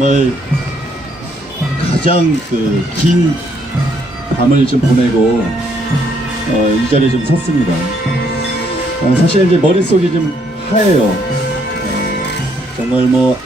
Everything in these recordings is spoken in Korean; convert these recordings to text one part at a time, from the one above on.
정말 가장 그 긴 밤을 좀 보내고 어, 이 자리에 좀 섰습니다. 어, 사실 이제 머릿속이 좀 하얘요. 어, 정말 뭐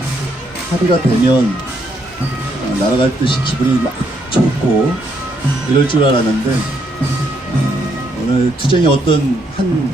합의가 되면 어, 날아갈 듯이 기분이 막 좋고 이럴 줄 알았는데 어, 오늘 투쟁이 어떤 한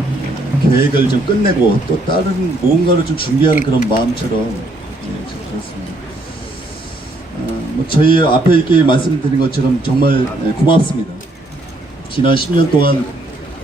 어, 계획을 좀 끝내고 또 다른 무언가를 좀 준비하는 그런 마음처럼 예, 좀 그렇습니다. 어, 뭐 저희 앞에 이렇게 말씀드린 것처럼 정말 예, 고맙습니다. 지난 10년 동안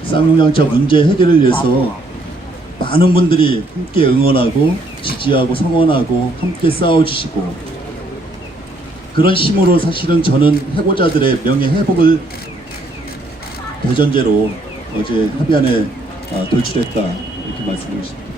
쌍용장차 문제 해결을 위해서 많은 분들이 함께 응원하고 지지하고 성원하고 함께 싸워주시고 그런 힘으로 사실은 저는 해고자들의 명예 회복을 대전제로 어제 합의안에 어, 돌출했다 이렇게 말씀드리고 싶습니다.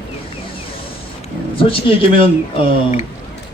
어, 솔직히 얘기하면 어,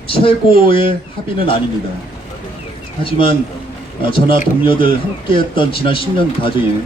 최고의 합의는 아닙니다. 하지만 어, 저나 동료들 함께했던 지난 10년 과정에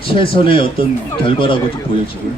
최선의 어떤 결과라고 좀 보여지고요.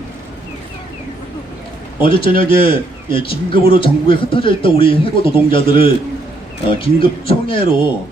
어제 저녁에 예, 긴급으로 전국에 흩어져 있던 우리 해고 노동자들을 어, 긴급 총회로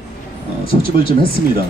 어, 소집을 좀 했습니다.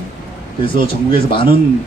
그래서 전국에서 많은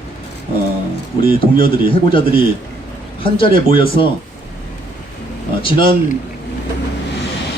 어, 우리 동료들이 해고자들이 한 자리에 모여서 어, 지난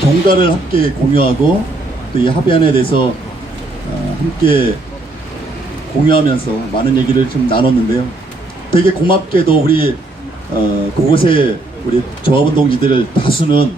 경과를 함께 공유하고 또 이 합의안에 대해서 어, 함께 공유하면서 많은 얘기를 좀 나눴는데요. 되게 고맙게도 우리 어, 그곳에 우리 조합운동지들 다수는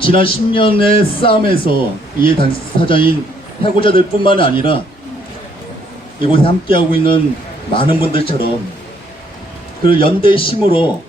지난 10년의 싸움에서 이해 당사자인 해고자들 뿐만 아니라 이곳에 함께하고 있는 많은 분들처럼 그 연대의 힘으로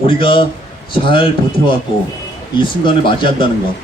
우리가 잘 버텨왔고 이 순간을 맞이한다는 것.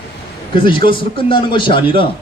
그래서 이것으로 끝나는 것이 아니라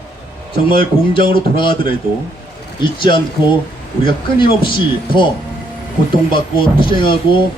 정말 공장으로 돌아가더라도 잊지 않고 우리가 끊임없이 더 고통받고 투쟁하고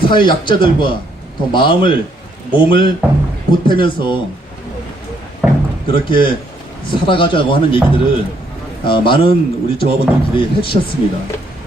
사회 약자들과 더 마음을 몸을 보태면서 그렇게 살아가자고 하는 얘기들을 아, 많은 우리 조합원들끼리 해주셨습니다.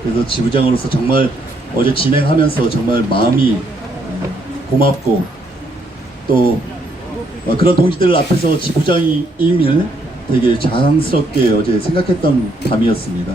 그래서 지부장으로서 정말 어제 진행하면서 정말 마음이 어, 고맙고 또 어, 그런 동지들 앞에서 지부장임을 되게 자랑스럽게 어제 생각했던 밤이었습니다.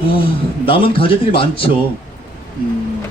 아, 남은 과제들이 많죠. 음,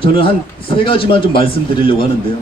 저는 한 세 가지만 좀 말씀드리려고 하는데요.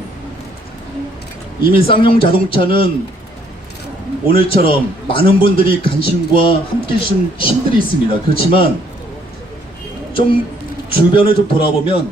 이미 쌍용 자동차는 오늘처럼 많은 분들이 관심과 함께 해주신 힘들이 있습니다. 그렇지만 좀 주변을 좀 돌아보면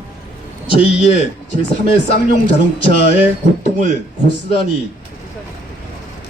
제2의 제3의 쌍용 자동차의 고통을 고스란히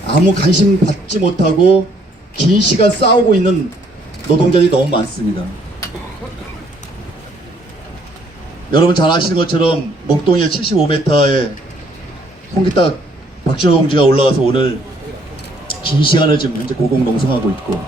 아무 관심 받지 못하고 긴 시간 싸우고 있는 노동자들이 너무 많습니다. 여러분 잘 아시는 것처럼 목동에 75m에 홍기딱 박진호 동지가 올라가서 오늘 긴 시간을 지금 현재 고공농성하고 있고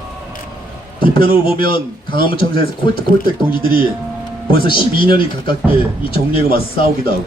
뒤편으로 보면 강화문 청사에서 콜트콜텍 동지들이 벌써 12년이 가깝게 이 정리해고 맞서 싸우기도 하고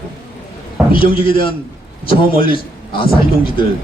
비정규직에 대한 저 멀리 아사히 동지들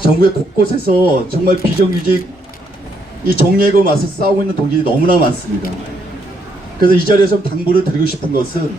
전국의 곳곳에서 정말 비정규직 이 정리해고 맞서 싸우고 있는 동지들이 너무나 많습니다. 그래서 이 자리에서 당부를 드리고 싶은 것은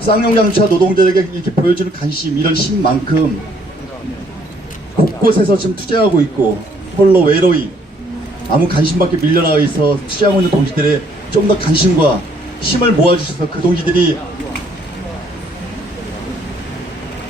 쌍용장차 노동자에게 이렇게 보여주는 관심 이런 힘만큼 곳곳에서 지금 투쟁하고 있고 홀로 외로이 아무 관심밖에 밀려나와 있어 투쟁하고 있는 동지들의 좀 더 관심과 힘을 모아주셔서 그 동지들이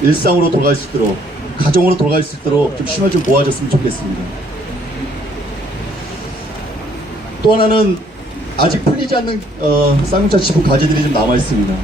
일상으로 돌아갈 수 있도록 가정으로 돌아갈 수 있도록 좀 힘을 좀 모아줬으면 좋겠습니다. 또 하나는 아직 풀리지 않는 어, 쌍용차 지부 과제들이 좀 남아 있습니다.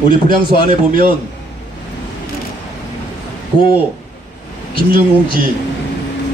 우리 분향소 안에 보면 고 김중홍지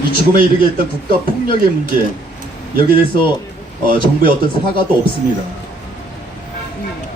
이 죽음에 이르게 했던 국가 폭력의 문제 여기에 대해서 어, 정부의 어떤 사과도 없습니다.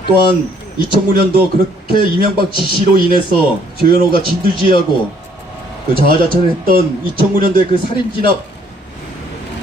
또한 2009년도 그렇게 이명박 지시로 인해서 조현호가 진두지휘하고 그 자화자찬을 했던 2009년도의 그 살인 진압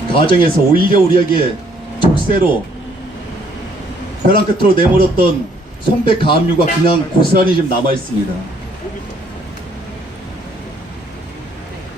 과정에서 오히려 우리에게 족쇄로 벼랑 끝으로 내몰았던 손배 가압류가 그냥 고스란히 지금 남아 있습니다.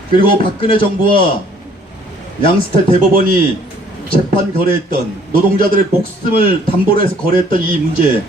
그리고 박근혜 정부와 양스태 대법원이 재판 거래했던 노동자들의 목숨을 담보로 해서 거래했던 이 문제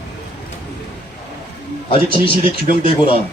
아직 진실이 규명되거나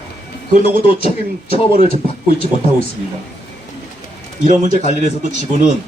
그 누구도 책임 처벌을 지금 받고 있지 못하고 있습니다. 이런 문제 관련해서도 지구는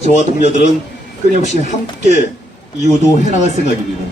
저와 동료들은 끊임없이 함께 이후도 해나갈 생각입니다.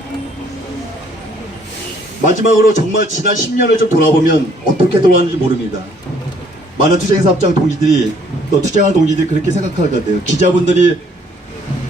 마지막으로 정말 지난 10년을 좀 돌아보면 어떻게 돌아가는지 모릅니다. 많은 투쟁사업장 동지들이 또 투쟁하는 동지들이 그렇게 생각할 것 같아요. 기자분들이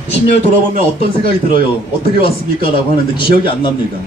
10년을 돌아보면 어떤 생각이 들어요? 어떻게 왔습니까? 라고 하는데 기억이 안 납니다.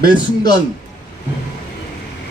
매 순간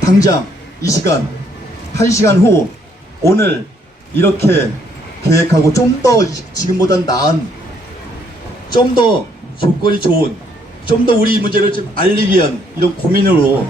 당장 이 시간 한 시간 후 오늘 이렇게 계획하고 좀 더 지금보다 나은 좀 더 조건이 좋은 좀 더 우리 문제를 좀 알리기 위한 이런 고민으로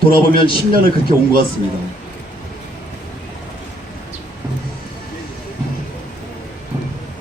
돌아보면 10년을 그렇게 온 것 같습니다.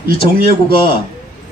이 정리해고가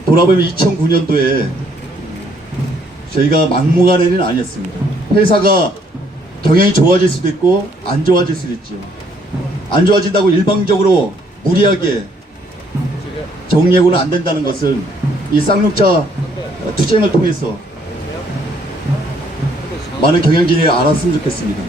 돌아보면 2009년도에 저희가 막무가내 일은 아니었습니다. 회사가 경영이 좋아질 수도 있고 안 좋아질 수도 있죠. 안 좋아진다고 일방적으로 무리하게 정리해고는 안 된다는 것을 이 쌍욕자 투쟁을 통해서 많은 경영진이 알았으면 좋겠습니다.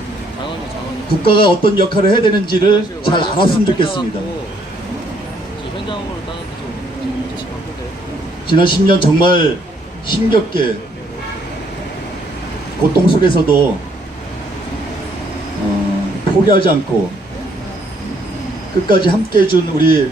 국가가 어떤 역할을 해야 되는지를 잘 알았으면 좋겠습니다. 지난 10년 정말 힘겹게 고통 속에서도 어, 포기하지 않고 끝까지 함께 해준 우리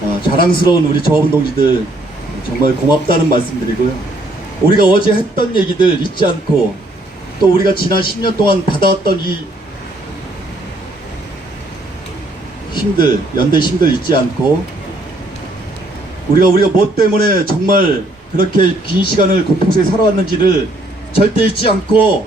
어, 자랑스러운 우리 조합원 동지들 정말 고맙다는 말씀드리고요. 우리가 어제 했던 얘기들 잊지 않고 또 우리가 지난 10년 동안 받아왔던 이 힘들, 연대 힘들 잊지 않고 우리가 우리가 뭐 때문에 정말 그렇게 긴 시간을 고통스레 살아왔는지를 절대 잊지 않고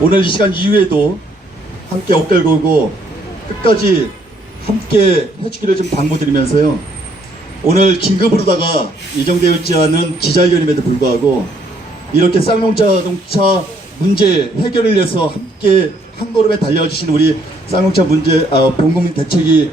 오늘 이 시간 이후에도 함께 어깨를 걸고 끝까지 함께 해주기를 좀 당부드리면서요. 오늘 긴급으로다가 예정되었지 않은 기자회견임에도 불구하고 이렇게 쌍용차 자동차 문제 해결을 위해서 함께 한 걸음에 달려주신 우리 쌍용차 문제 아, 본국민 대책이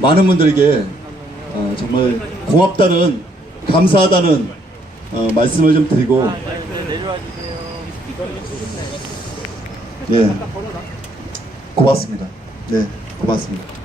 많은 분들에게 어, 정말 고맙다는 감사하다는 어, 말씀을 좀 드리고 예 고맙습니다. 네 고맙습니다.